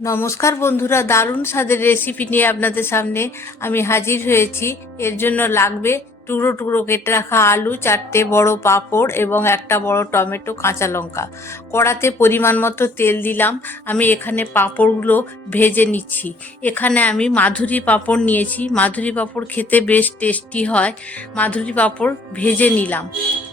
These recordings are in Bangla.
নমস্কার বন্ধুরা, দারুণ স্বাদের রেসিপি নিয়ে আপনাদের সামনে আমি হাজির হয়েছি। এর জন্য লাগবে টুকরো টুকরো কেটে রাখা আলু, চারটে বড় পাঁপড় এবং একটা বড় টমেটো, কাঁচা লঙ্কা। কড়াতে পরিমাণ মতো তেল দিলাম। আমি এখানে পাঁপড়গুলো ভেজে নিচ্ছি। এখানে আমি মাধুরী পাঁপড় নিয়েছি। মাধুরী পাঁপড় খেতে বেশ টেস্টি হয়। মাধুরী পাঁপড় ভেজে নিলাম।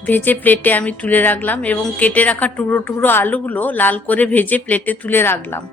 ভেজে প্লেটে আমি তুলে রাখলাম এবং কেটে রাখা টুকরো টুকরো আলুগুলো লাল করে ভেজে প্লেটে তুলে রাখলাম।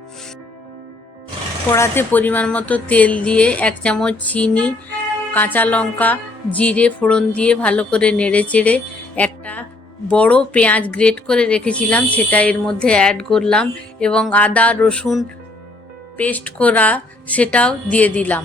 কড়াতে পরিমাণ মতো তেল দিয়ে এক চামচ চিনি, কাঁচা লঙ্কা, জিরে, ফোড়ন দিয়ে ভালো করে নেড়ে চেড়ে একটা বড় পেঁয়াজ গ্রেট করে রেখেছিলাম, সেটা এর মধ্যে অ্যাড করলাম এবং আদা, রসুন পেস্ট করা সেটাও দিয়ে দিলাম।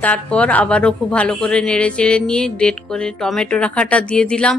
তারপর আবারও খুব ভালো করে নেড়ে চেড়ে নিয়ে গ্রেট করে টমেটো রাখাটা দিয়ে দিলাম।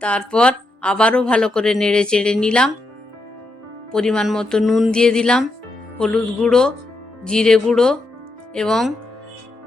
তারপর আবারও ভালো করে নেড়ে চেড়ে নিলাম। পরিমাণ মতো নুন দিয়ে দিলাম, হলুদ গুঁড়ো জিরে গুঁড়ো এবং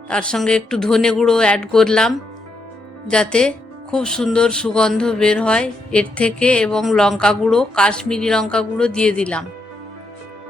তার সঙ্গে একটু ধনে গুঁড়ো অ্যাড করলাম যাতে খুব সুন্দর সুগন্ধ বের হয়। এর থেকে এবং লঙ্কা গুঁড়ো, কাশ্মীরি লঙ্কা গুঁড়ো দিয়ে দিলাম।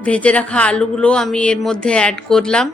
ভেজে রাখা আলুগুলো আমি এর মধ্যে অ্যাড করলাম।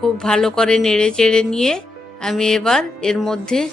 খুব ভালো করে নেড়ে চেড়ে নিয়ে আমি এবার এর মধ্যে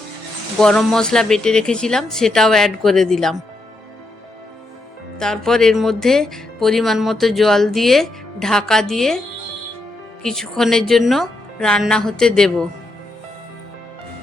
গরম মশলা বেটে রেখেছিলাম, সেটাও অ্যাড করে দিলাম। তারপর এর মধ্যে পরিমাণ মতো জল দিয়ে ঢাকা দিয়ে কিছুক্ষণের জন্য রান্না হতে দেব।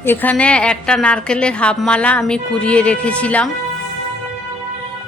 এখানে একটা নারকেলের হাফ মালা আমি কুড়িয়ে রেখেছিলাম।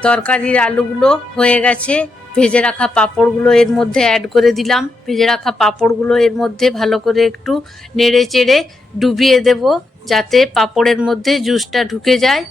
তরকারির আলুগুলো হয়ে গেছে, ভেজে রাখা পাঁপড়গুলো এর মধ্যে অ্যাড করে দিলাম। ভেজে রাখা পাঁপড়গুলো এর মধ্যে ভালো করে একটু নেড়ে চেড়ে ডুবিয়ে দেব, যাতে পাঁপড়ের মধ্যে জুসটা ঢুকে যায়।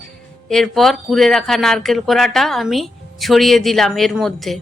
এরপর কুড়ে রাখা নারকেল কোড়াটা আমি ছড়িয়ে দিলাম এর মধ্যে।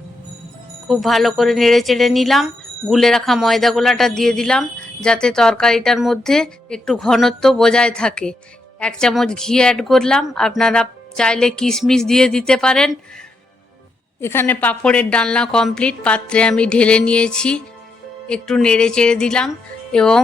খুব ভালো করে নেড়ে চেড়ে নিলাম। গুলে রাখা ময়দা গোলাটা দিয়ে দিলাম, যাতে তরকারিটার মধ্যে একটু ঘনত্ব বজায় থাকে। এক চামচ ঘি অ্যাড করলাম, আপনারা চাইলে কিশমিশ দিয়ে দিতে পারেন। এখানে পাঁপড়ের ডালনা কমপ্লিট পাত্রে আমি ঢেলে নিয়েছি, একটু নেড়ে চেড়ে দিলাম এবং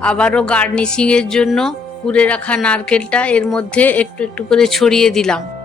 আবারও গার্নিশিংয়ের জন্য কুড়ে রাখা নারকেলটা এর মধ্যে একটু একটু করে ছড়িয়ে দিলাম।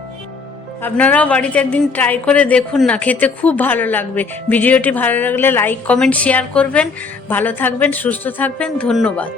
আপনারাও বাড়িতে একদিন ট্রাই করে দেখুন না, খেতে খুব ভালো লাগবে। ভিডিওটি ভালো লাগলে লাইক কমেন্ট শেয়ার করবেন। ভালো থাকবেন, সুস্থ থাকবেন, ধন্যবাদ।